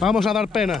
Vamos a dar pena.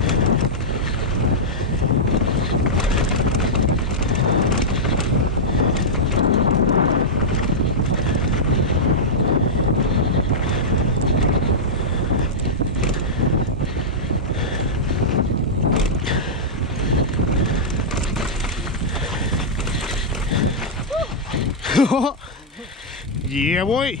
yeah, boy.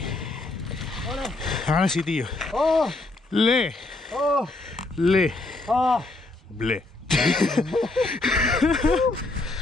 Ahora sí, tío. ¡Oh! Le, ¡Oh! le, ¡Oh! ble.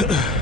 Ugh.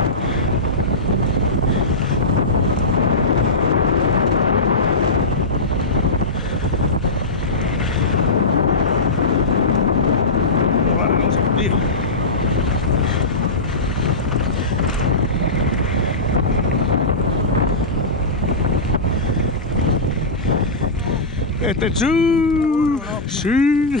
Este sí, sí.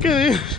Què dius?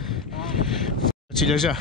Xillejar.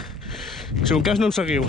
Si un cas no em seguiu.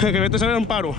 Que vet a saber on paro.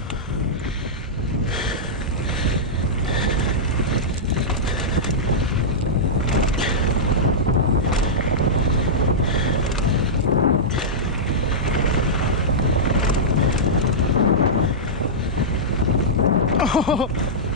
Oh. Ara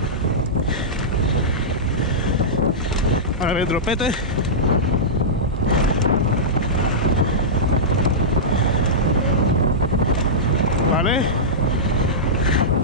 ve el dropete. Vale.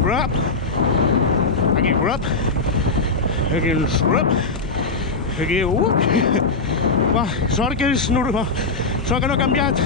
Rap. Aquí rap. Aquí un rap. Aquí uh. Va, sort que és normal. Sort que no ha canviat.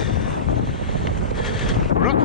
Rap.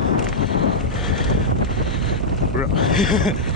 Rap.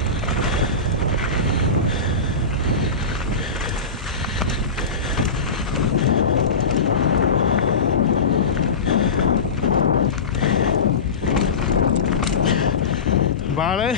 Vale.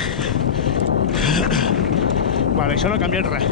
Vale, això no ha canviat res.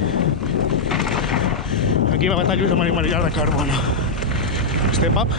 Aquí va matar Lluís amb animaliar de carbono. Step up.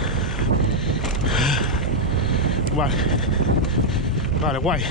Vale. Vale, guai.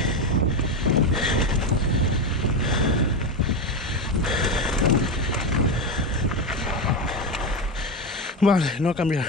Vale, no ha canviat.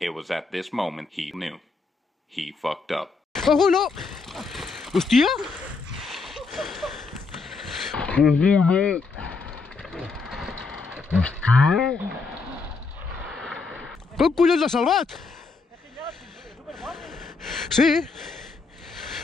It was at this moment he knew. He fucked up. ¡Ojo, no! ¡Hostia! Com collons l'ha salvat? Sí.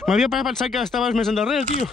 M'havia pensat que estaves més endarrere, tio.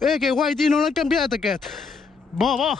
Eh, que guai, tio, no l'han canviat, aquest. Bo, bo.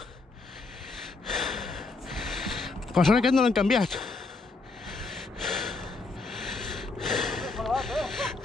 Per sort aquest no l'han canviat.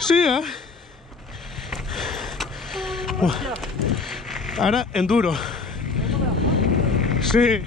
Sí, ¿eh? Ahora enduro. Sí.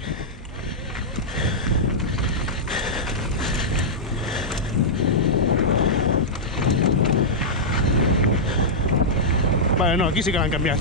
Vale, no, aquí sí que van a cambiar.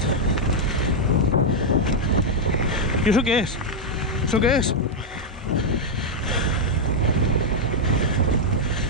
¿Y eso qué es? ¿Eso qué es?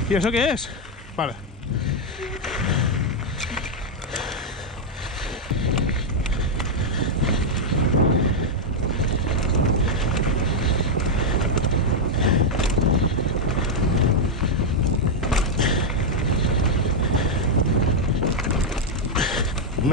¿Y eso qué es? Vale.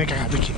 meio cagado aqui.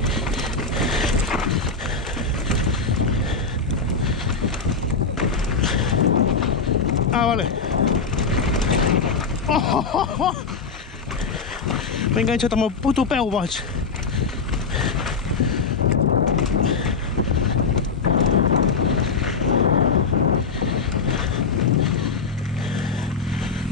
Ah, olha. Oh, oh, oh, oh. O tomou puto pé o bote.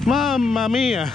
Mamma mia!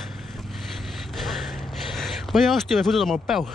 Voi ostimme puto mun pau.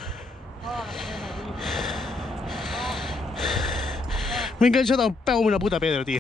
Peu. M'he enganxat el peu amb una puta pedra, tio.